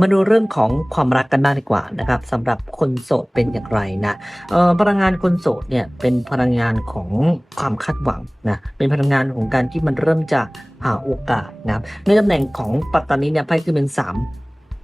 มาดูเรื่องของความรักกันบ้างดีกว่านะครับสำหรับคนโสดเป็นอย่างไรนะเอ่อพลังงานคนโสดเนี่ยเป็นพลังงานของความคาดหวังนะเป็นพลังงานของการที่มันเริ่มจะหาโอกาสนะครับในตำแหน่งของปัตตานีเนี่ยไพ่ขึ้นเป็นสาม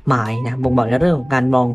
ไม้นะบ่งบอกในเรื่องของการมอง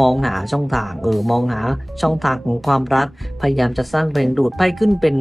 มองหาช่องทางเออมองหาช่องทางของความรักพยายามจะสร้างแรงดูดไพ่ขึ้นเป็น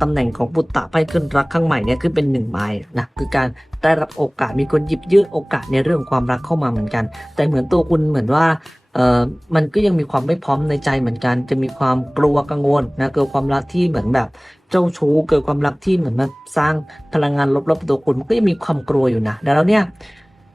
ตำแหน่งของบุตตะไพ่ขึ้นรักข้างใหม่เนี่ยขึ้นเป็นหนึ่งไม้นะคือการ ได้รับโอกาสมีคนหยิบยื่นโอกาสในเรื่องความรักเข้ามาเหมือนกัน แต่เหมือนตัวคุณเหมือนว่าเออมันก็ยังมีความไม่พร้อมในใจเหมือนกัน จะมีความกลัวกังวลนะเกิดความรักที่เหมือนแบบเจ้าชู้เกิดความรักที่เหมือนมาสร้างพลังงานลบๆตัวคุณมันก็ยังมีความกลัวอยู่นะดังนั้นเนี่ย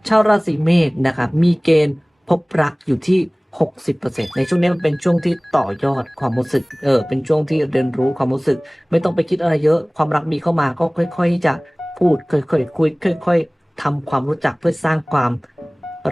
ชาวราศีเมษนะครับมีเกณฑ์พบรักอยู่ที่ 60%ในช่วงนี้มันเป็นช่วงที่ต่อยอดความรู้สึกเออเป็นช่วงที่เรียนรู้ความรู้สึก ไม่ต้องไปคิดอะไรเยอะ ความรักมีเข้ามาก็ค่อย ๆ จะ พูดค่อยๆคุยค่อย ๆทำความรู้จักเพื่อสร้างความ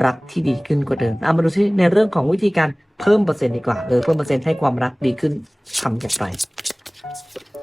รักที่ดีขึ้นกว่าเดิมเอามาดูที่ในเรื่องของวิธีการเพิ่มเปอร์เซ็นต์ดีกว่าเออเพิ่มเปอร์เซ็นต์ให้ความรักดีขึ้นทำอย่างไร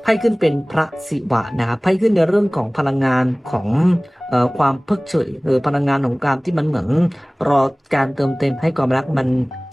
ไพ่ขึ้นเป็นพระศิวะนะครับไพ่ขึ้นในเรื่องของพลังงานของ ความเพิกเฉยเออพลังงานของการที่มันเหมือนรอการเติมเต็มให้ความรักมัน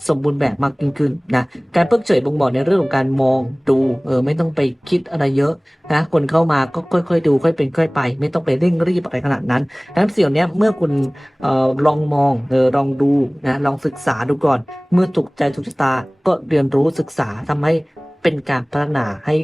สมบูรณ์แบบมากยิ่งขึ้นนะการเพิกเฉยบ่งบอกในเรื่องของการมองดูเออไม่ต้องไปคิดอะไรเยอะนะคนเข้ามาก็ค่อยๆดูค่อยเป็นค่อยไป ไม่ต้องไปเร่งรีบอะไรขนาดนั้นดังนั้นสิ่งเหล่านี้เมื่อคุณเออลองมองเออลองดูนะลองศึกษาดูก่อน เมื่อถูกใจถูกชะตาก็เรียนรู้ศึกษาทำให้เป็นการพัฒนาให้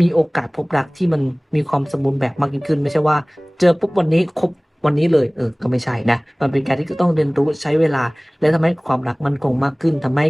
มีโอกาสพบรักที่มันมีความสมบูรณ์แบบมากยิ่งขึ้น ไม่ใช่ว่า เจอปุ๊บวันนี้ครบวันนี้เลยเออก็ไม่ใช่นะ มันเป็นการที่ต้องเรียนรู้ใช้เวลา และทำให้ความรักมันคงมากขึ้นทำให้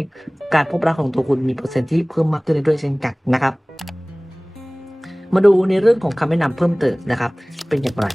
การพบรักของตัวคุณมีเปอร์เซ็นต์ที่เพิ่มมากขึ้นด้วยเช่นกันนะครับ มาดูในเรื่องของคำแนะนำเพิ่มเติมนะครับ เป็นอย่างไร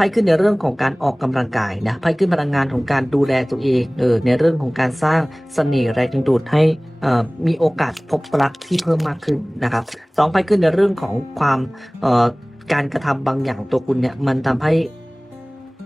พ่ขึ้นในเรื่องของการออกกำลังกายนะไพ่ขึ้นพลังงานของการดูแลตัวเองเออในเรื่องของการสร้างเสน่ห์แรงดึงดูดให้อ่อมีโอกาสพบรักที่เพิ่มมากขึ้นนะครับสองไพ่ขึ้นในเรื่องของความอ่อการกระทำบางอย่างตัวคุณเนี่ยมันทำให้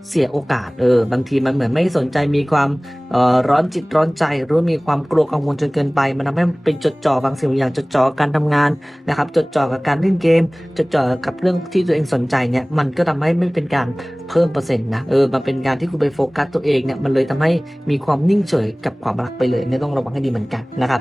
เสียโอกาสเออบางทีมันเหมือนไม่สนใจมีความออร้อนจิตร้อนใจหรือมีความกลัวกังวลจนเกินไป มันทำให้เป็นจดจ่อบางสิ่งบางอย่างจดจ่อการทำงานนะครับ จดจ่อกับการเล่นเกม จดจ่อกับเรื่องที่ตัวเองสนใจเนี่ยมันก็ทำให้ไม่เป็นการเพิ่มเปอร์เซ็นต์นะเออมันเป็นการที่คุณไปโฟกัสตัวเองเนี่ยมันเลยทำให้มีความนิ่งเฉยกับความรักไปเลยเนี่ยต้องระวังให้ดีเหมือนกันนะครับ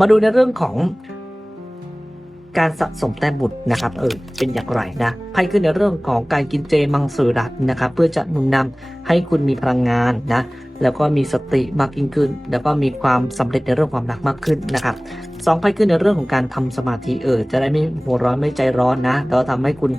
มาดูในเรื่องของ การสะสมแต้มบุตรนะครับเออเป็นอย่างไรนะไพ่ขึ้นในเรื่องของการกินเจมังสวิรัตนะครับเพื่อจะหนุนนำให้คุณมีพลังงานนะแล้วก็มีสติมากยิ่งขึ้น แล้วก็มีความสำเร็จในเรื่องความรักมากขึ้นนะครับสองไพ่ขึ้นในเรื่องของการทำสมาธิเออจะได้ไม่หัวร้อนไม่ใจร้อนนะแล้วทำให้คุณ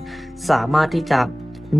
สามารถที่จะ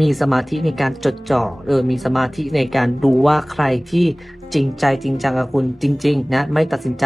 มีสมาธิในการจดจ่อเออมีสมาธิในการดูว่าใครที่ จริงใจจริงจังกับคุณจริงๆนะไม่ตัดสินใจ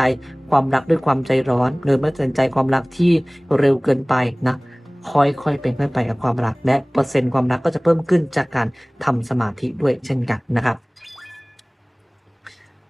ความรักด้วยความใจร้อน หรือไม่ตัดสินใจความรักที่เร็วเกินไปนะค่อยๆเป็นค่อยไปกับความรัก และเปอร์เซ็นต์ความรักก็จะเพิ่มขึ้นจากการทำสมาธิด้วยเช่นกันนะครับ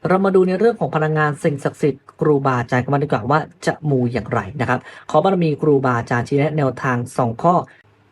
เรามาดูในเรื่องของพลังงานสิ่งศักดิ์สิทธิ์ครูบาอาจารย์กันมาดีกว่าว่าจะมูอย่างไรนะครับ ขอบารมีครูบาอาจารย์ชี้แนะแนวทางสองข้อ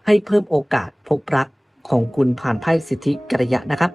ให้เพิ่มโอกาสพบรักของคุณผ่านไพ่สิทธิกัลยะนะครับ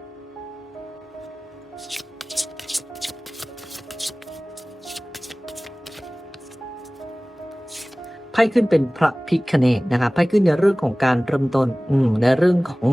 ไพ่ขึ้นเป็นพระพิคเนตนะครับไพ่ขึ้นในเรื่องของการเริ่มต้นอืในเรื่องของ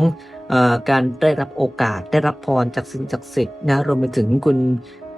ออการได้รับโอกาส ได้รับพรจากสิ่งศักดิ์สิทธิ์นะรวมไปถึงคุณ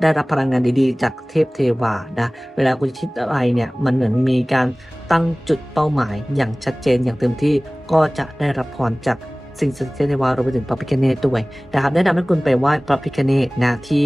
ได้รับพลังงานดีๆ จากเทพเทวานะเวลาคุณคิดอะไรเนี่ยมันเหมือนมีการตั้งจุดเป้าหมายอย่างชัดเจนอย่างเต็มที่ก็จะได้รับพรจากสิ่งศักดิ์สิทธิ์เทวารวมไปถึงพระพิคเนตด้วยนะครับแนะนำให้คุณไปไหว้พระพิคเนตนะที่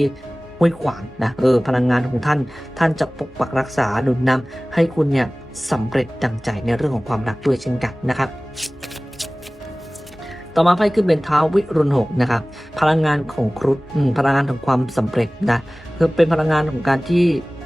ห้วยขวางนะเออพลังงานของท่าน ท่านจะปกปักรักษาหนุนนำให้คุณเนี่ยสำเร็จดังใจในเรื่องของความรักด้วยเช่นกันนะครับ ต่อมาไพ่ขึ้นเป็นเท้าวิรุณหกนะครับพลังงานของครุฑพลังงานของความสำเร็จนะคือเป็นพลังงานของการที่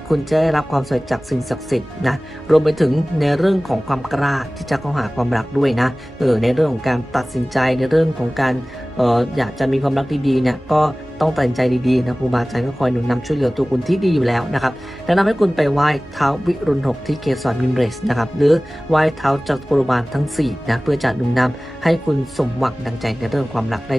คุณจะได้รับความสวยจากสิ่งศักดิ์สิทธิ์นะรวมไปถึงในเรื่องของความกล้าที่จะเข้าหาความรักด้วยนะเออในเรื่องของการตัดสินใจในเรื่องของการเอออยากจะมีความรักดีๆเนี่ยก็ต้องตัดสินใจดีๆนะครูบาอาจารย์ก็คอยหนุนนำช่วยเหลือตัวคุณที่ดีอยู่แล้วนะครับแนะนำให้คุณไปไหว้เท้าวิรุณหกที่เกสรมิมเรสนะครับหรือไหว้เท้าจักรบาลทั้งสี่นะเพื่อจะหนุนนำให้คุณสมหวังดังใจในเรื่องความรักได้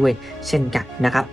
ด้วย เช่นกันนะครับ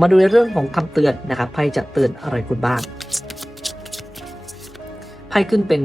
มาดูในเรื่องของคำเตือนนะครับไพ่จะเตือนอะไรคุณบ้าง ไพ่ขึ้นเป็น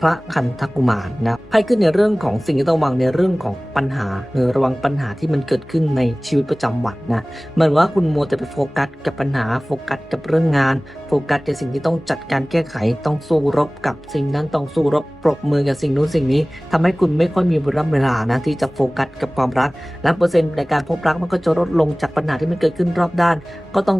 พระคันธกุมารนะไพ่ขึ้นในเรื่องของสิ่งที่ต้องระวังในเรื่องของปัญหาเออระวังปัญหาที่มันเกิดขึ้นในชีวิตประจำวันนะเหมือนว่าคุณมัวแต่ไปโฟกัสกับปัญหาโฟกัสกับเรื่องงาน โฟกัสในสิ่งที่ต้องจัดการแก้ไขต้องสู้รบกับสิ่งนั้นต้องสู้รบปรบมือกับสิ่งนู้นสิ่งนี้ทำให้คุณไม่ค่อยมีเวลาเวลานะที่จะโฟกัสกับความรัก และเปอร์เซ็นต์ในการพบรักมันก็จะลดลงจากปัญหาที่มันเกิดขึ้นรอบด้าน ก็ต้อง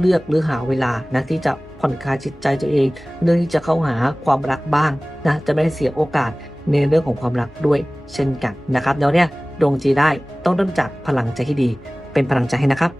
เลือกหรือหาเวลานะที่จะ ผ่อนคลายจิตใจตัวเอง เรื่องที่จะเข้าหาความรักบ้างนะจะไม่เสียโอกาสในเรื่องของความรักด้วยเช่นกันนะครับแล้วเนี่ยดวงจีได้ต้องเริ่มจากพลังใจที่ดี เป็นพลังใจให้นะครับ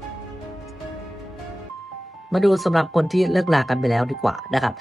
มาดูสำหรับคนที่เลิกลากันไปแล้วดีกว่านะครับ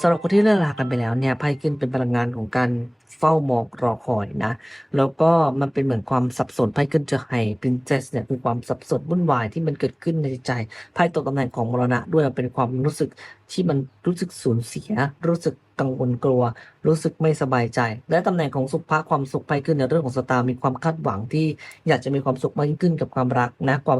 สำหรับคนที่เลิกรากันไปแล้วเนี่ยไพ่ขึ้นเป็นพลังงานของการเฝ้ามองรอคอยนะ แล้วก็มันเป็นเหมือนความสับสนไพ่ขึ้นจะให้ princess เนี่ยคือความสับสนวุ่นวายที่มันเกิดขึ้นในใจไพ่ตกตำแหน่งของมรณะด้วยเป็นความรู้สึกที่มันรู้สึกสูญเสีย รู้สึกกังวลกลัว รู้สึกไม่สบายใจ และตำแหน่งของสุภาพความสุขไพ่ขึ้นในเรื่องของสตาร์มีความคาดหวังที่อยากจะมีความสุขมากยิ่งขึ้นกับความรักนะความ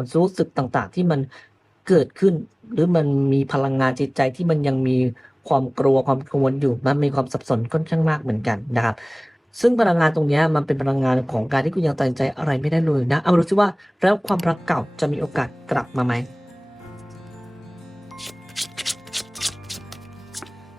รู้สึกต่างๆ ที่มัน เกิดขึ้น หรือมันมีพลังงานจิตใจที่มันยังมีความกลัวความกังวลอยู่มันมีความสับสนค่อนข้างมากเหมือนกันนะครับ ซึ่งพลังงานตรงนี้มันเป็นพลังงานของการที่คุณยังตัดสินใจอะไรไม่ได้เลยนะ เอามาดูซิว่าแล้วความรักเก่าจะมีโอกาสกลับมาไหม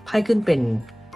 ไพ่ขึ้นเป็น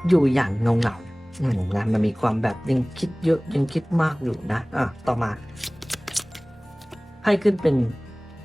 อยู่อย่างเงาเงาอืมนะมันมีความแบบยังคิดเยอะยังคิดมากอยู่นะอะต่อมาไพ่ขึ้นเป็น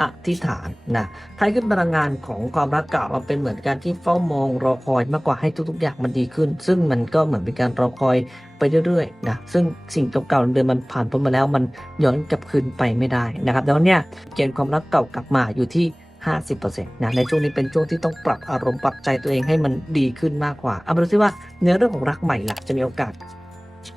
อธิษฐานนะไพ่ขึ้นพลังงานของความรักเก่ามันเป็นเหมือนการที่เฝ้ามองรอคอยมากกว่าให้ทุกๆ อย่างมันดีขึ้น ซึ่งมันก็เหมือนเป็นการรอคอยไปเรื่อยๆนะซึ่งสิ่งเก่าๆเดิมมันผ่านพ้นมาแล้วมันย้อนกลับคืนไปไม่ได้นะครับแล้วเนี่ยเกณฑ์ความรักเก่ากลับมาอยู่ที่50%นะในช่วงนี้เป็นช่วงที่ต้องปรับอารมณ์ปรับใจตัวเองให้มันดีขึ้นมากกว่าเอามาดูซิว่าในเรื่องของรักใหม่ล่ะจะมีโอกาส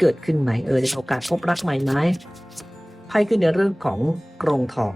เกิดขึ้นไหมเออจะมีโอกาสพบรักใหม่ไหม ไพ่ขึ้นในเรื่องของกรงทอง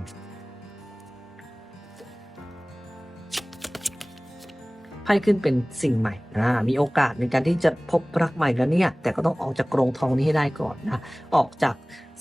ไพ่ขึ้นเป็นสิ่งใหม่นะมีโอกาสในการที่จะพบรักใหม่แล้วเนี่ย แต่ก็ต้องออกจากกรงทองนี้ให้ได้ก่อนนะ ออกจาก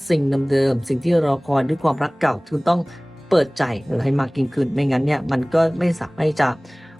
สิ่งเดิมๆ สิ่งที่รอคอยด้วยความรักเก่าคุณต้องเปิดใจเออให้มากยิ่งขึ้น ไม่งั้นเนี่ยมันก็ไม่สามารถจะ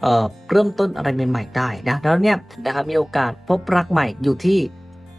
เเริ่มต้นอะไรใหม่ ๆ ได้นะ แล้วเนี่ยนะครับมีโอกาสพบรักใหม่อยู่ที่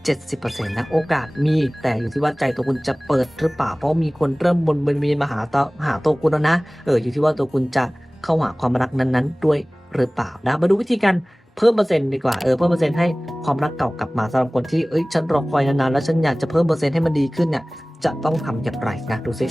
70%นะโอกาสมีแต่อยู่ที่ว่าใจตัวคุณจะเปิดหรือเปล่าเพราะมีคนเริ่มบนบนมีมาหาตหาตัวคุณแล้วนะเอออยู่ที่ว่าตัวคุณจะเข้าหาความรักนั้นๆ ด้วยหรือเปล่านะมาดูวิธีการเพิ่มเปอร์เซ็นต์ดีกว่าเออเพิ่มเปอร์เซ็นต์ให้ความรักเก่ากลับมาสำหรับคนที่เอ้ยฉันรอคอยนานๆแล้วฉันอยากจะเพิ่มเปอร์เซ็นต์ให้มันดีขึ้นเนี่ยจะต้องทำอย่างไรนะดูซิ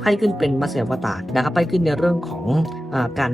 ไพ่ขึ้นเป็นมัสเสวตารนะครับไพ่ขึ้นในเรื่องของอการ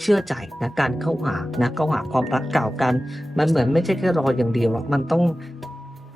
เชื่อใจนะการเข้าหานะเข้าหาความรักเก่ากัน มันเหมือนไม่ใช่แค่รออย่างเดียวหรอกมันต้อง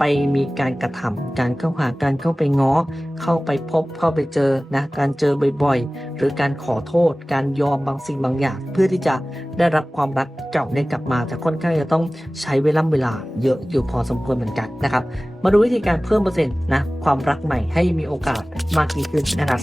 ไปมีการกระทำการเข้าหาการเข้าไปง้อ เข้าไปพบเข้าไปเจอนะการเจอบ่อยๆ หรือการขอโทษ การยอมบางสิ่งบางอย่าง เพื่อที่จะได้รับความรักเก่าเนี่ยกลับมาแต่ค่อนข้างจะต้องใช้เวลาเวลาเยอะอยู่พอสมควรเหมือนกันนะครับ มาดูวิธีการเพิ่มเปอร์เซ็นต์นะความรักใหม่ให้มีโอกาสมากยิ่งขึ้นนะครับ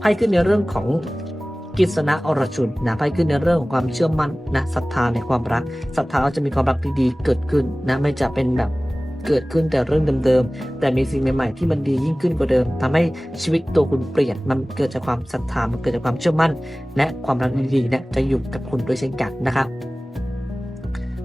ไพ่ขึ้นในเรื่องของ กิษณะอรชุนนะไพ่ขึ้นในเรื่องของความเชื่อมั่นนะศรัทธาในความรักศรัทธาว่าจะมีความรักดีๆเกิดขึ้นนะไม่จะเป็นแบบเกิดขึ้นแต่เรื่องเดิมๆ แต่มีสิ่งใหม่ๆ ที่มันดียิ่งขึ้นกว่าเดิมทำให้ชีวิตตัวคุณเปลี่ยน มันเกิดจากความศรัทธา มันเกิดจากความเชื่อมั่น และความรักดีๆเนี่ยจะอยู่กับคุณด้วยเช่นกันนะครับ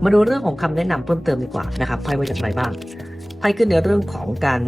มาดูเรื่องของคำแนะนำเพิ่มเติมดีกว่านะครับไพ่ว่าอย่างไรบ้างไพ่ขึ้นในเรื่องของการ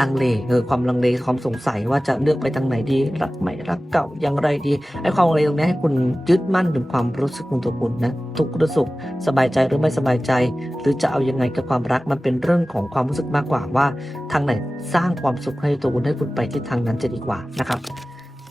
ลังเลเออความลังเลความสงสัยว่าจะเลือกไปทางไหนดีรักใหม่รักเก่าอย่างไรดีไอ้ความลังเลตรงนี้ให้คุณยึดมั่นถึงความรู้สึกของตัวคุณนะทุกรู้สึกสบายใจหรือไม่สบายใจ หรือจะเอายังไงกับความรักมันเป็นเรื่องของความรู้สึกมากกว่าว่า ทางไหนสร้างความสุขให้ตัวคุณให้คุณไปที่ทางนั้นจะดีกว่านะครับ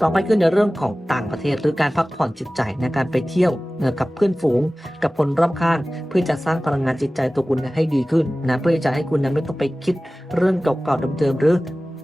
ต่อไปขึ้นในเรื่องของต่างประเทศหรือการพักผ่อนจิตใจในการไปเที่ยวกับเพื่อนฝูง กับคนรอบข้าง เพื่อจะสร้างพลังงานจิตใจตัวคุณให้ดีขึ้นนะเพื่อจะให้คุณนั้นไม่ต้องไปคิดเรื่องเก่าๆเดิมๆหรือ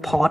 พอด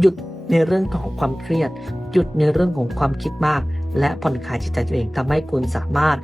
หยุดในเรื่องของความเครียด หยุดในเรื่องของความคิดมาก และผ่อนคลายจิตใจตัวเองทำให้คุณสามารถ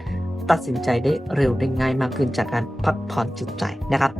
ตัดสินใจได้เร็วได้ง่ายมากขึ้นจากการพักผ่อนจิตใจนะครับ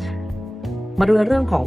มาดูเรื่องของ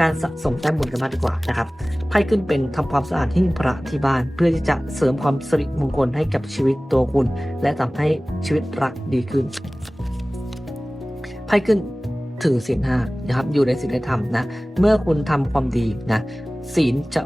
การสะสมแต้มบุญกันมางดีกว่านะครับไพ่ขึ้นเป็นทำความสะอาดหิ้งพระที่บ้าน เพื่อที่จะเสริมความสิริมงคลให้กับชีวิตตัวคุณ และทำให้ชีวิตรักดีขึ้นไพ่ขึ้นถือศีลห้านะครับอยู่ในศีลธรรมนะเมื่อคุณทำความดีนะศีลจะ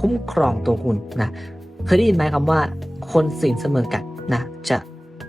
คุ้มครองตัวคุณนะเคยได้ยินไหมคำว่า คนศีลเสมอกันนะจะ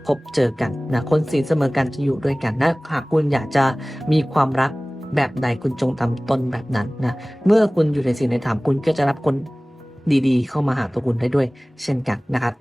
พบเจอกันนะคนศีลเสมอกันจะอยู่ด้วยกันนะหากคุณอยากจะมีความรัก แบบใดคุณจงทำตนแบบนั้นนะเมื่อคุณอยู่ในศีลในธรรมคุณก็จะรับคนดีๆ เข้ามาหาตัวคุณได้ด้วย เช่นกันนะครับ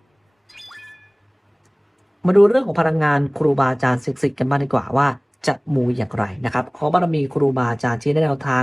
มาดูเรื่องของพลังงานครูบาอาจารย์ศิษย์กันบ้างดีกว่าว่าจะมูอย่างไรนะครับ ขอบารมีครูบาอาจารย์ที่ได้แนวทาง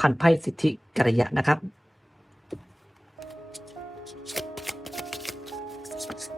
พันไพ่สิทธิกริยะนะครับ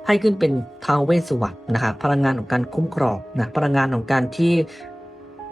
ไพ่ขึ้นเป็นทาวเวสสุวรรณนะครับพลังงานของการคุ้มครองนะพลังงานของการที่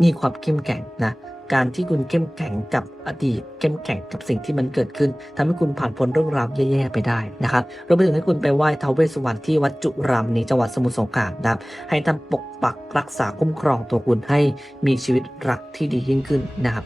มีความเข้มแข็งนะการที่คุณเข้มแข็งกับอดีตเข้มแข็งกับสิ่งที่มันเกิดขึ้นทำให้คุณผ่านพ้นเรื่องราวแย่ๆไปได้นะครับรวมไปถึงให้คุณไปไหว้ทาวเวสสุวรรณที่วัดจุรามณีจังหวัดสมุทรสงครามนะครับให้ท่านปกปักรักษาคุ้มครองตัวคุณให้มีชีวิตรักที่ดียิ่งขึ้นนะครับ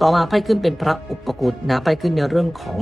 ต่อมาไพ่ขึ้นเป็นพระอุปกุฎนะไพ่ขึ้นในเรื่องของ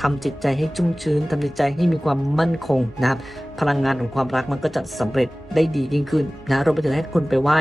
ทำจิตใจให้ชุ่มชื้นทำจิตใจให้มีความมั่นคงนะครับพลังงานของความรักมันก็จะสำเร็จได้ดียิ่งขึ้นนะรวมไปถึงให้คุณไปไหว้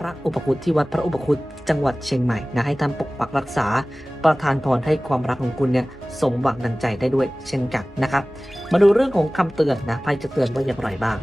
พระอุปคุตที่วัดพระอุปคุตจังหวัดเชียงใหม่นะให้ท่านปกปักรักษา ประทานพรให้ความรักของคุณเนี่ยสมหวังดังใจได้ด้วยเช่นกันนะครับ มาดูเรื่องของคำเตือนนะไพ่จะเตือนว่าอย่างไรบ้าง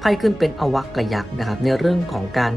ไพ่ขึ้นเป็นอวักยักษ์นะครับ ในเรื่องของการ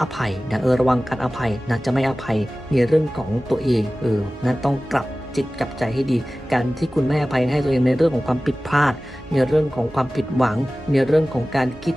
อภัยนะเออระวังการอภัยนะจะไม่อภัยในเรื่องของตัวเองเออนะต้องกลับจิตกลับใจให้ดี การที่คุณไม่อภัยให้ตัวเองในเรื่องของความผิดพลาด ในเรื่องของความผิดหวัง ในเรื่องของการคิด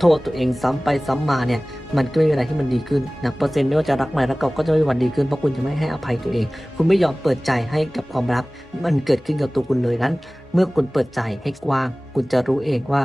โทษตัวเองซ้ำไปซ้ำมาเนี่ยมันก็ไม่มีอะไรที่มันดีขึ้นนะเปอร์เซ็นต์ไม่ว่าจะรักใหม่รักเก่าก็จะไม่มีวันดีขึ้นเพราะคุณจะไม่ให้อภัยตัวเอง คุณไม่ยอมเปิดใจให้กับความรัก มันเกิดขึ้นกับตัวคุณเลยนั้น เมื่อคุณเปิดใจให้กว้าง คุณจะรู้เองว่า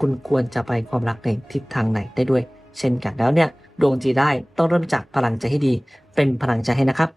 คุณควรจะไปความรักในทิศทางไหนได้ด้วย เช่นกันแล้วเนี่ยดวงจีได้ต้องเริ่มจากพลังใจให้ดี เป็นพลังใจให้นะครับ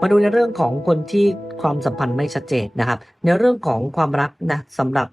มาดูในเรื่องของคนที่ความสัมพันธ์ไม่ชัดเจนนะครับ ในเรื่องของความรักนะสำหรับ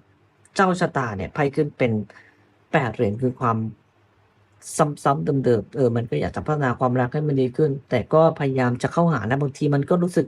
เจ้าชะตาเนี่ยไพ่ขึ้นเป็นแปดเหรียญคือความซ้ำๆเดิมๆเออมันก็อยากจะพัฒนาความรักให้มันดีขึ้น แต่ก็พยายามจะเข้าหานะบางทีมันก็รู้สึก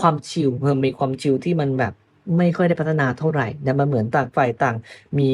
ความชิลเพิ่มมีความชิลที่มันแบบไม่ค่อยได้พัฒนาเท่าไหร่แต่มันเหมือนต่างฝ่ายต่างมี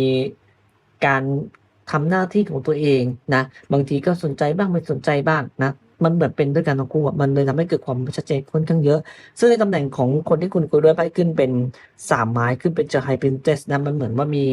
การทำหน้าที่ของตัวเองนะ บางทีก็สนใจบ้างไม่สนใจบ้างนะ มันเหมือนเป็นด้วยกันทั้งคู่มันเลยทำให้เกิดความชัดเจนค่อนข้างเยอะ ซึ่งในตำแหน่งของคนที่คุณคุยด้วยไพ่ขึ้นเป็นสามไม้ขึ้นเป็นเจอไฮพินเตสนะมันเหมือนว่ามี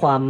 ความ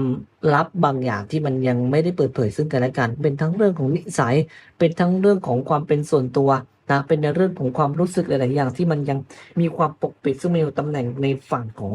ลับบางอย่างที่มันยังไม่ได้เปิดเผยซึ่งกันและกัน เป็นทั้งเรื่องของนิสัย เป็นทั้งเรื่องของความเป็นส่วนตัวนะเป็นในเรื่องของความรู้สึกหลาย ๆ อย่างที่มันยังมีความปกปิด ซึ่งมีตำแหน่งในฝั่งของ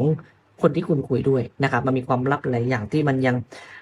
คนที่คุณคุยด้วยนะครับมันมีความลับหลายอย่างที่มันยัง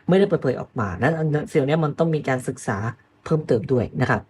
ไม่ได้เปิดเผยออกมานั้นเสี่ยวนี้มันต้องมีการศึกษาเพิ่มเติมด้วยนะครับ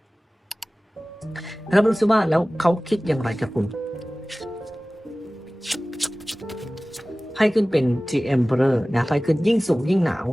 แล้วรู้สึกว่าแล้วเขาคิดอย่างไรกับคุณไพ่ขึ้นเป็น G Emperor นะไพ่ขึ้นยิ่งสูงยิ่งหนาว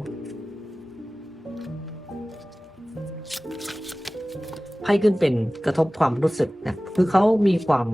ไพ่ขึ้นเป็นกระทบความรู้สึกนะคือเขามีความ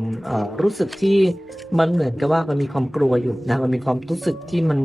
รู้สึกที่ มันเหมือนกับว่ามันมีความกลัวอยู่นะ มันมีความรู้สึกที่มัน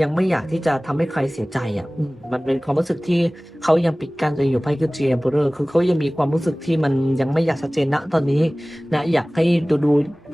ยังไม่อยากที่จะทำให้ใครเสียใจอะมันเป็นความรู้สึกที่เขายังปิดกั้นตัวเองอยู่ไพ่ขึ้น G Emperor คือเขายังมีความรู้สึกที่มันยังไม่อยากชัดเจนณตอนนี้นะอยากให้ดูดู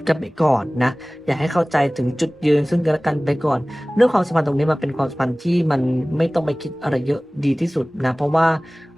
กันไปก่อนนะ อยากให้เข้าใจถึงจุดยืนซึ่งกันและกันไปก่อน เรื่องความสัมพันธ์ตรงนี้มันเป็นความสัมพันธ์ที่มันไม่ต้องไปคิดอะไรเยอะดีที่สุดนะ เพราะว่า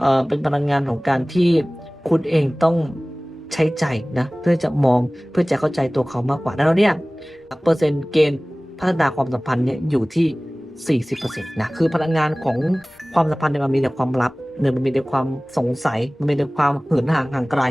เออเป็นพลังงานของการที่คุณเองต้อง ใช้ใจนะเพื่อจะมองเพื่อจะเข้าใจตัวเขามากกว่าแล้วเนี่ยเปอร์เซ็นต์เกณฑ์พัฒนาความสัมพันธ์เนี่ยอยู่ที่ 40%นะคือพลังงานของความสัมพันธ์เนี่ยมันมีแต่ความลับเนี่ยมันมีแต่ความสงสัย มันมีแต่ความเหินห่างห่างไกล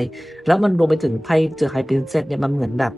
แล้วมันรวมไปถึงไพ่เจอไฮปรินเซตเนี่ยมันเหมือนแบบ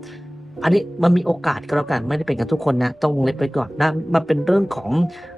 อันนี้มันมีโอกาสก็แล้วกันไม่ได้เป็นกับทุกคนนะต้องวงเล็บไปก่อนนะมันเป็นเรื่องของ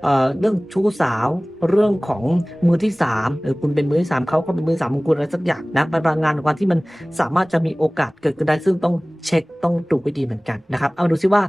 เอ่อเรื่องชู้สาว เรื่องของมือที่สามหรือคุณเป็นมือที่สามเขาก็เป็นมือสามของคุณอะไรสักอย่างนะเป็นพลังงานของการที่มันสามารถจะมีโอกาสเกิดขึ้นได้ซึ่งต้องเช็คต้องดูไปดีเหมือนกันนะครับ เอาดูซิว่า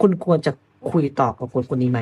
คุณควรจะคุยต่อกับคนคนนี้ไหม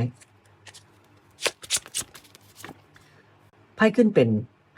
ไพ่ขึ้นเป็น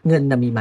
เงินนะมีไหม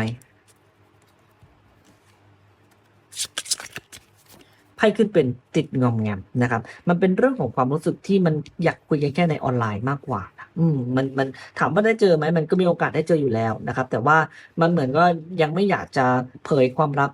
ไพ่ขึ้นเป็นติดงอมแงมนะครับ มันเป็นเรื่องของความรู้สึกที่มันอยากคุยกันแค่ในออนไลน์มากกว่า อืมมันมันถามว่าได้เจอไหมมันก็มีโอกาสได้เจออยู่แล้วนะครับ แต่ว่ามันเหมือนก็ยังไม่อยากจะเผยความลับ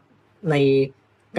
ใน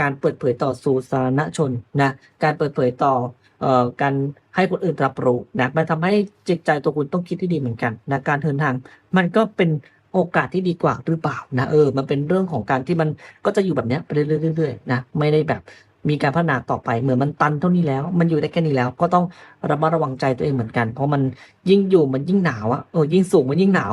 การเปิดเผยต่อสู่สาธารณชนนะการเปิดเผยต่อเอ่อการให้คนอื่นรับรู้นะมันทำให้จิตใจตัวคุณต้องคิดที่ดีเหมือนกันนะการเดินทาง มันก็เป็นโอกาสที่ดีกว่าหรือเปล่านะเออ มันเป็นเรื่องของการที่มันก็จะอยู่แบบเนี้ยไปเรื่อยๆเรื่อยๆนะไม่ได้แบบ มีการพัฒนาต่อไปเหมือนมันตันเท่านี้แล้ว มันอยู่ได้แค่นี้แล้ว ก็ต้องระมัดระวังใจตัวเองเหมือนกัน เพราะมันยิ่งอยู่มันยิ่งหนาวอะเออยิ่งสูงมันยิ่งหนาว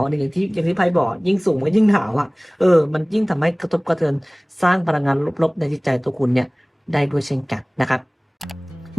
อันนี้อย่างที่อย่างที่ไพ่บอกยิ่งสูงมันยิ่งหนาวอะเออมันยิ่งทำให้กระทบกระเทือนสร้างพลังงานลบๆในจิตใจตัวคุณเนี่ยได้ด้วยเช่นกันนะครับ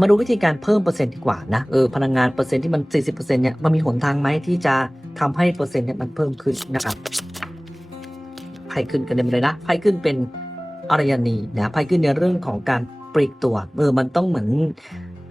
มาดูวิธีการเพิ่มเปอร์เซ็นต์ดีกว่านะ เออ พลังงานเปอร์เซ็นต์ที่มัน 40%เนี่ย มันมีหนทางไหมที่จะทำให้เปอร์เซ็นต์เนี่ยมันเพิ่มขึ้นนะครับไพ่ขึ้นกันเต็มเลยนะ ไพ่ขึ้นเป็นอารยนีนะ ไพ่ขึ้นในเรื่องของการ ปลีกตัว เออ มันต้องเหมือน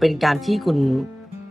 เป็นการที่คุณ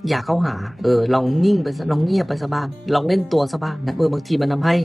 อยากเข้าหา เออ ลองนิ่งไปลองเงียบไปซะบ้าง ลองเล่นตัวซะบ้างนะ เออ บางทีมันทาให้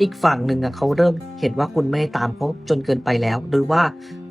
อีกฝั่งหนึ่งอะเขาเริ่มเห็นว่าคุณไม่ได้ตามเขาจนเกินไปแล้ว หรือว่า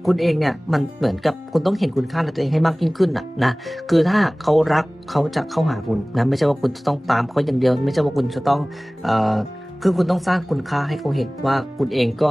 คุณเองเนี่ยมันเหมือนกับคุณต้องเห็นคุณค่าในตัวเองให้มากยิ่งขึ้นอะนะ คือถ้าเขารักเขาจะเข้าหาคุณนะไม่ใช่ว่าคุณจะต้องตามเขาอย่างเดียว ไม่ใช่ว่าคุณจะต้องเอ่อคือคุณต้องสร้างคุณค่าให้เขาเห็นว่าคุณเองก็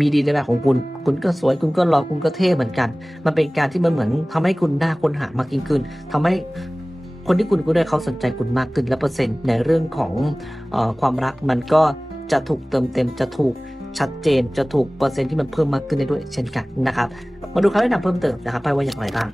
มีดีในแบบของคุณ คุณก็สวย คุณก็หล่อคุณก็เท่เหมือนกัน มันเป็นการที่มันเหมือนทำให้คุณน่าค้นหามากยิ่งขึ้นทำให้คนที่คุณก็ได้เขาสนใจคุณมากขึ้นและเปอร์เซ็นต์ในเรื่องของอความรักมันก็จะถูกเติมเต็มจะถูกชัดเจนจะถูกเปอร์เซ็นต์ที่มันเพิ่มมากขึ้นได้ด้วยเช่นกันนะครับ มาดูคำแนะนำเพิ่มเติมนะครับไปว่าอย่างไรบ้าง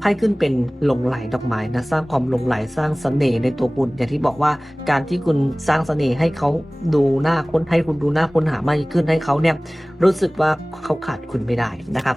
ไพ่ขึ้นเป็นหลงไหลดอกไม้นะสร้างความหลงไหลสร้างเสน่ห์ในตัวคุณ อย่างที่บอกว่าการที่คุณสร้างเสน่ห์ให้เขาดูหน้าค้นให้คุณดูหน้าค้นหามากขึ้นให้เขาเนี่ยรู้สึกว่าเขาขาดคุณไม่ได้นะครับ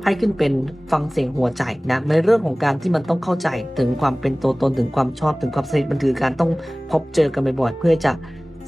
ไพ่ขึ้นเป็นฟังเสียงหัวใจนะในเรื่องของการที่มันต้องเข้าใจถึงความเป็นตัวตนถึงความชอบถึงความสนิทมันคือการต้องพบเจอกันบ่อยๆเพื่อจะ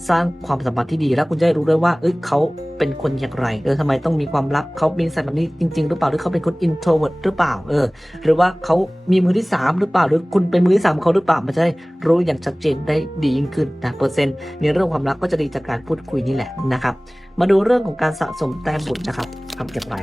สร้างความสัมพันธ์ที่ดีแล้วคุณจะได้รู้ด้วยว่า เอ้ยเขาเป็นคนอย่างไร เออทำไมต้องมีความลับเขามีนิสัยแบบนี้จริง ๆ หรือเปล่า หรือเขาเป็นคน introvert หรือเปล่า เออ หรือว่าเขามีมือที่ 3 หรือเปล่า หรือคุณเป็นมือที่3ของเขาหรือเปล่า มันจะได้รู้อย่างชัดเจนได้ดียิ่งขึ้นนะ เปอร์เซ็นต์ในเรื่องความรักก็จะดีจากการพูดคุยนี่แหละนะครับ มาดูเรื่องของการสะสมแต้มบุญนะครับทำอย่างไร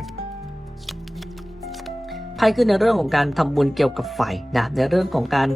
ไพ่ขึ้นในเรื่องของการทำบุญเกี่ยวกับไฟนะในเรื่องของการ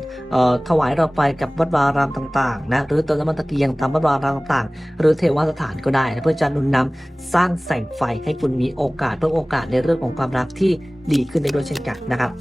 ถวายเราไปกับวัดวารามต่างๆนะหรือเติมน้ำมันตะเกียงตามวัดวารามต่างๆ หรือเทวสถานก็ได้นะเพื่อจะนุนนำสร้างแสงไฟให้คุณมีโอกาสเพิ่มโอกาสในเรื่องของความรักที่ดีขึ้นได้ด้วยเช่นกันนะครับ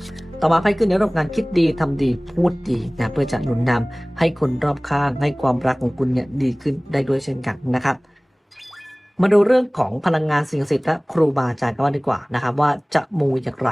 ต่อมาไพ่ขึ้นในเรื่องงการคิดดีทำดีพูดดีนะเพื่อจะหนุนนำให้คนรอบข้างให้ความรักของคุณเนี่ยดีขึ้นได้ด้วยเช่นกันนะครับ มาดูเรื่องของพลังงานสิ่งศักดิ์สิทธิ์และครูบาอาจารย์กันดีกว่านะครับว่าจะมูอย่างไร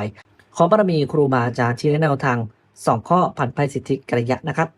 ขอบารมีครูบาอาจารย์ชี้แนวทางสองข้อผ่านไปสิทธิกระยะนะครับ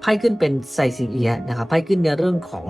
ไพ่ขึ้นเป็นไซซีเอียะนะครับ ไพ่ขึ้นในเรื่องของ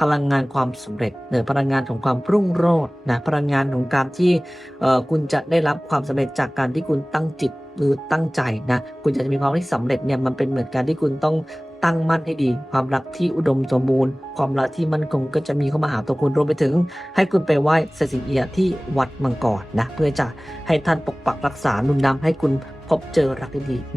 พลังงานความสำเร็จเนอพลังงานของความรุ่งโรจน์นะพลังงานของการที่เอ่อคุณจะได้รับความสำเร็จจากการที่คุณตั้งจิตหรือตั้งใจนะคุณจะมีความที่สำเร็จเนี่ยมันเป็นเหมือนการที่คุณต้อง ตั้งมั่นให้ดี ความรักที่อุดมสมบูรณ์ ความรักที่มั่นคงก็จะมีเข้ามาหาตัวคุณรวมไปถึง ให้คุณไปไหว้ไซซีเอียที่วัดมังกรนะเพื่อจะให้ท่านปกปักรักษาหนุนนำให้คุณพบเจอรักดีห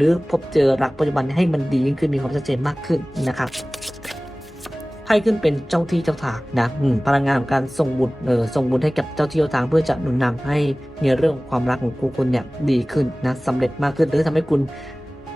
รือพบเจอรักปัจจุบันให้มันดียิ่งขึ้นมีความชัดเจนมากขึ้นนะครับไพ่ขึ้นเป็นเจ้าที่เจ้าทางนะพลังงานของการส่งบุญเออส่งบุญให้กับเจ้าที่เจ้าทางเพื่อจะหนุนนำให้ในเรื่องของความรักของคู่คุณเนี่ยดีขึ้นนะสำเร็จมากขึ้นหรือทำให้คุณ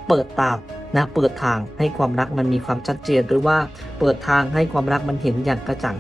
เปิดตานะเปิดทางให้ความรักมันมีความชัดเจน หรือว่าเปิดทางให้ความรักมันเห็นอย่างกระจ่าง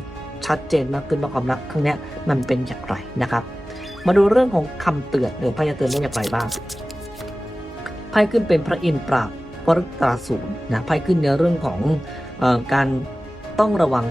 ชัดเจนมากขึ้นว่าความรักครั้งนี้มันเป็นอย่างไรนะครับ มาดูเรื่องของคำเตือนหรือพระยาเตือนว่าอย่างไรบ้างไพ่ขึ้นเป็นพระอินทร์ปราบวรตราสูรนะไพ่ขึ้นในเรื่องของออการต้องระวัง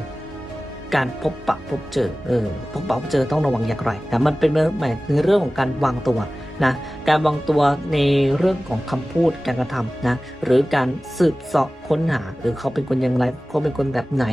การพบปะพบเจอเออพบปะพบเจอต้องระวังอย่างไรนะมันเป็นหมายถึงเรื่องของการวางตัว นะการวางตัวในเรื่องของคำพูดการกระทำนะหรือการสืบเสาะค้นหาหรือเขาเป็นคนอย่างไรเขาเป็นคนแบบไหน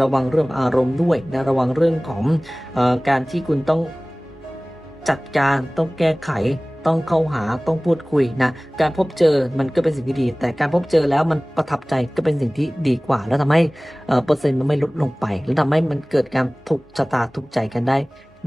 ระวังเรื่องอารมณ์ด้วยนะระวังเรื่องของออการที่คุณต้องจัดการต้องแก้ไขต้องเข้าหาต้องพูดคุยนะการพบเจอมันก็เป็นสิ่งที่ดี แต่การพบเจอแล้วมันประทับใจก็เป็นสิ่งที่ดีกว่า แล้วทำให้เปอร์เซ็นต์มันไม่ลดลงไป แล้วทำให้มันเกิดการถูกชะตาถูกใจกันได้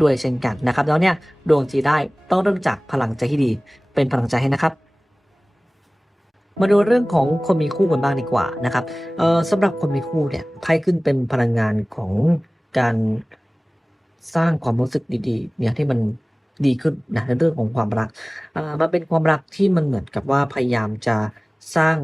ด้วยเช่นกันนะครับ แล้วเนี่ยดวงจีได้ต้องเริ่มจากพลังใจที่ดี เป็นพลังใจให้นะครับ มาดูเรื่องของคนมีคู่กันบ้างดีกว่านะครับเอ่อสำหรับคนมีคู่เนี่ยไพ่ขึ้นเป็นพลังงานของการสร้างความรู้สึกดีๆ เนี่ยที่มันดีขึ้นนะในเรื่องของความรักอ่ามันเป็นความรักที่มันเหมือนกับว่าพยายามจะสร้าง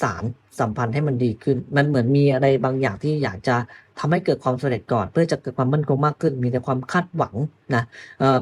สาร สัมพันธ์ให้มันดีขึ้น มันเหมือนมีอะไรบางอย่างที่อยากจะทำให้เกิดความสำเร็จก่อน เพื่อจะเกิดความมั่นคงมากขึ้น มีแต่ความคาดหวังนะ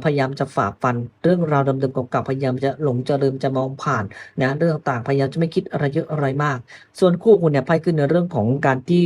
พยายามจะฝ่าฟันเรื่องราวเดิมๆเก่าๆพยายามจะหลงจะลืมจะมองผ่านนะเรื่องต่างๆพยายามจะไม่คิดอะไรเยอะอะไรมาก ส่วนคู่คุณเนี่ยไพ่ขึ้นในเรื่องของการที่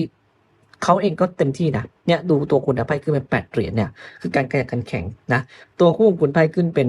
เขาเองก็เต็มที่นะเนี่ยดูตัวคุณนะไพ่ขึ้นเป็นแปดเหรียญเนี่ยคือการแข่งกันแข่งนะตัวคู่คุณไพ่ขึ้นเป็น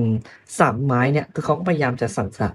สามไม้เนี่ยคือเขาก็พยายามจะสรรสร้าง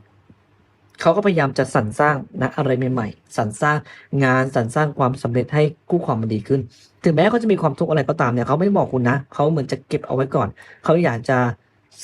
เขาก็พยายามจะสรรสร้างนะอะไรใหม่ๆสรรสร้างงานสรรสร้างความสำเร็จให้คู่ความมันดีขึ้น ถึงแม้เขาจะมีความทุกข์อะไรก็ตามเนี่ยเขาไม่บอกคุณนะเขาเหมือนจะเก็บเอาไว้ก่อน เขาอยากจะ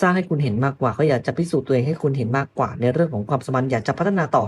สร้างให้คุณเห็นมากกว่า เขาอยากจะพิสูจน์ตัวเองให้คุณเห็นมากกว่า ในเรื่องของความสมันอยากจะพัฒนาต่อ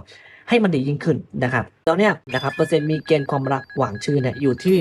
ให้มันดียิ่งขึ้นนะครับแล้วเนี่ยนะครับเปอร์เซ็นต์มีเกณฑ์ความรักหวานชื่นเนี่ยอยู่ที่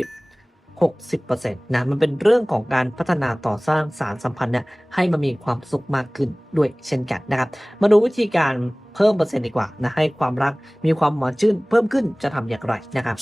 60%นะมันเป็นเรื่องของการพัฒนาต่อสร้างสารสัมพันธ์เนี่ยให้มันมีความสุขมากขึ้นด้วยเช่นกันนะครับ มาดูวิธีการเพิ่มเปอร์เซ็นต์ดีกว่านะให้ความรักมีความหวานชื่นเพิ่มขึ้นจะทำอย่างไรนะครับ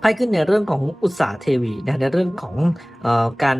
ไพ่ขึ้นในเรื่องของอุตสาหเทวีนะในเรื่องของออการ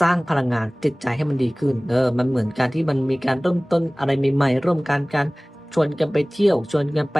สร้างพลังงานจิตใจให้มันดีขึ้น เออ มันเหมือนการที่มันมีการเริ่มต้นอะไรใหม่ๆร่วมกันการ ชวนกันไปเที่ยว ชวนกันไป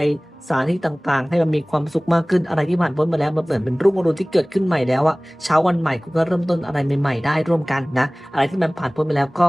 สถานที่ต่างๆ ให้มันมีความสุขมากขึ้นอะไรที่ผ่านพ้นมาแล้วมันเหมือนเป็นรุ่งอรุณที่เกิดขึ้นใหม่แล้วอะเช้าวันใหม่คุณก็เริ่มต้นอะไรใหม่ๆ ได้ร่วมกันนะ อะไรที่มันผ่านพ้นไปแล้วก็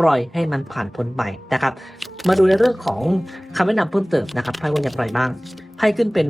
ปล่อยให้มันผ่านพ้นไปนะครับ มาดูในเรื่องของคำแนะนำเพิ่มเติมนะครับไพ่ว่าอย่างไรบ้างไพ่ขึ้นเป็น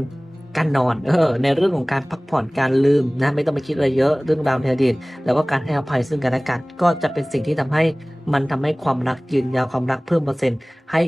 การนอนเออในเรื่องของการพักผ่อนการลืมนะไม่ต้องไปคิดอะไรเยอะเรื่องราวในอดีตแล้วก็การให้อภัยซึ่งกันและกันก็จะเป็นสิ่งที่ทำให้มันทำให้ความรักยืนยาวความรักเพิ่มเปอร์เซ็นต์ให้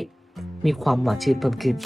มีความหวานชื่นเพิ่มขึ้น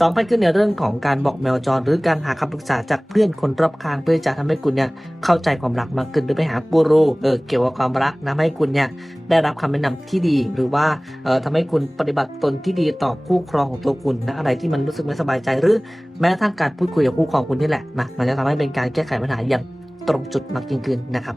สองพ่ขึ้นในเรื่องของการบอกแมวจร หรือการหาคำปรึกษาจากเพื่อนคนรอบข้างเพื่อจะทำให้คุณเนี่ยเข้าใจความรักมากขึ้นหรือไปหากูรูเออเกี่ยวกับความรักนะให้คุณเนี่ยได้รับคำแนะนำที่ดี หรือว่าเอ่อทำให้คุณปฏิบัติตนที่ดีต่อคู่ครองของตัวคุณนะอะไรที่มันรู้สึกไม่สบายใจ หรือแม้กระทั่งการพูดคุยกับคู่ครองคุณนี่แหละนะมันจะทำให้เป็นการแก้ไขปัญหาอย่างตรงจุดมากยิ่งขึ้นนะครับ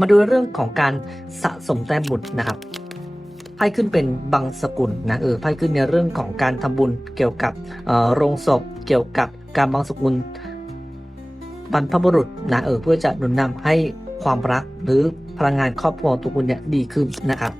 มาดูเรื่องของการสะสมแต้มบุญนะครับ ไพ่ขึ้นเป็นบังสกุลนะเออไพ่ขึ้นในเรื่องของการทำบุญเกี่ยวกับโรงศพเกี่ยวกับการบังสกุลบรรพบุรุษนะเออเพื่อจะหนุนนำให้ความรักหรือพลังงานครอบครัวตัวคุณเนี่ยดีขึ้นนะครับ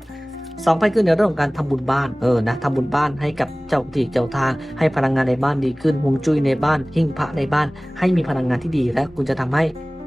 สองไพ่ขึ้นในเรื่องของการทำบุญบ้านเออนะทำบุญบ้านให้กับเจ้าที่เจ้าทาง ให้พลังงานในบ้านดีขึ้นฮวงจุ้ยในบ้านหิ้งพระในบ้าน ให้มีพลังงานที่ดีและคุณจะทำให้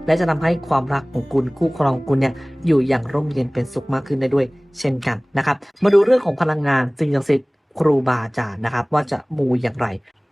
และจะทำให้ความรักของคุณคู่ครองคุณเนี่ยอยู่อย่างร่มเย็นเป็นสุขมากขึ้นได้ด้วย เช่นกันนะครับ มาดูเรื่องของพลังงานสิ่งศักดิ์สิทธิ์ครูบาอาจารย์นะครับ ว่าจะมูอย่างไร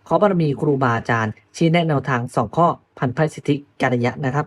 ขอบารมีครูบาอาจารย์ ชี้แนะแนวทางสองข้อพันไพสิทธิการยะนะครับ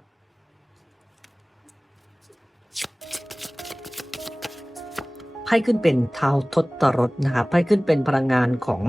ไพ่ขึ้นเป็นเท้าทศรถนะครับไพ่ขึ้นเป็นพลังงานของ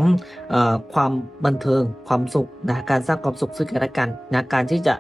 อความบันเทิงความสุขนะการสร้างความสุขซึ่งกันและกันนะการที่จะ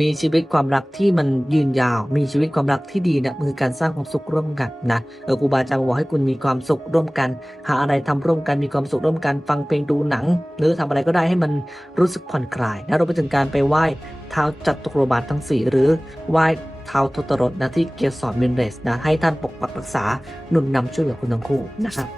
มีชีวิตความรักที่มันยืนยาว มีชีวิตความรักที่ดีนะคือการสร้างความสุขร่วมกันนะเออครูบาอาจารย์บอกให้คุณมีความสุขร่วมกัน หาอะไรทำร่วมกันมีความสุขร่วมกัน ฟังเพลงดูหนัง หรือทำอะไรก็ได้ให้มันรู้สึกผ่อนคลายนะรวมไปถึงการไปไหว้เท้าจัตุโรบาลทั้งสี่หรือไหว้เท้าทศรถนะที่เกสรมินเรสนะให้ท่านปกปักรักษาหนุนนำช่วยเหลือคุณทั้งคู่นะครับ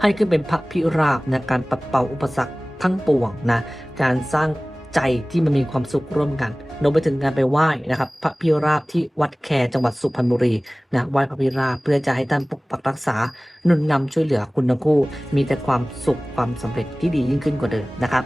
ให้ขึ้นเป็นพระพิราบนะการปัดเป่าอุปสรรคทั้งปวงนะการสร้าง ใจที่มันมีความสุขร่วมกันรวมไปถึงการไปไหว้นะครับ พระพิราบที่วัดแคจังหวัดสุพรรณบุรีนะไหว้พระพิราบเพื่อจะให้ท่านปกปักรักษาหนุนนำช่วยเหลือคุณทั้งคู่ มีแต่ความสุขความสำเร็จที่ดียิ่งขึ้นกว่าเดิมนะครับ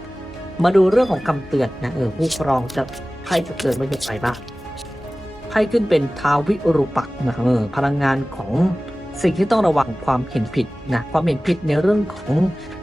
มาดูเรื่องของคำเตือนนะเออผู้ครองจะไพ่จะเตือนไว้อย่างไรบ้างไพ่ขึ้นเป็นท้าววิรุปักษ์นะเออพลังงานของสิ่งที่ต้องระวังความเห็นผิดนะความเห็นผิดในเรื่องของ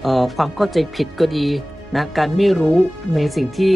เอ่อความเข้าใจผิดก็ดี นะการไม่รู้ในสิ่งที่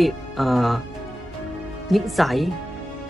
นิสัย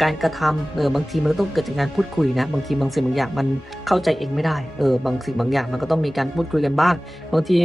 การกระทำเออบางทีมันต้องเกิดจากการพูดคุยนะ บางทีบางสิ่งบางอย่างมันเข้าใจเองไม่ได้เออบางสิ่งบางอย่างมันก็ต้องมีการพูดคุยกันบ้าง บางที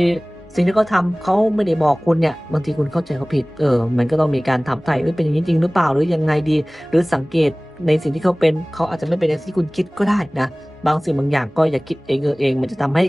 สิ่งที่เขาทำเขาไม่ได้บอกคุณเนี่ยบางทีคุณเข้าใจเขาผิดเออมันก็ต้องมีการถามไถ่เอ้ยเป็นอย่างนี้จริงหรือเปล่าหรือยังไงดี หรือสังเกตในสิ่งที่เขาเป็นเขาอาจจะไม่เป็นอย่างที่คุณคิดก็ได้นะบางสิ่งบางอย่างก็อย่าคิดเองเออเอง มันจะทำให้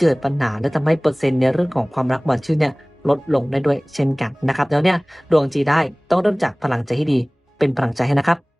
เกิดปัญหาและทำให้เปอร์เซ็นต์ในเรื่องของความรักหวานชื่นเนี่ย ลดลงได้ด้วยเช่นกันนะครับแล้วเนี่ยดวงจีได้ต้องเริ่มจากพลังใจที่ดีเป็นพลังใจให้นะครับ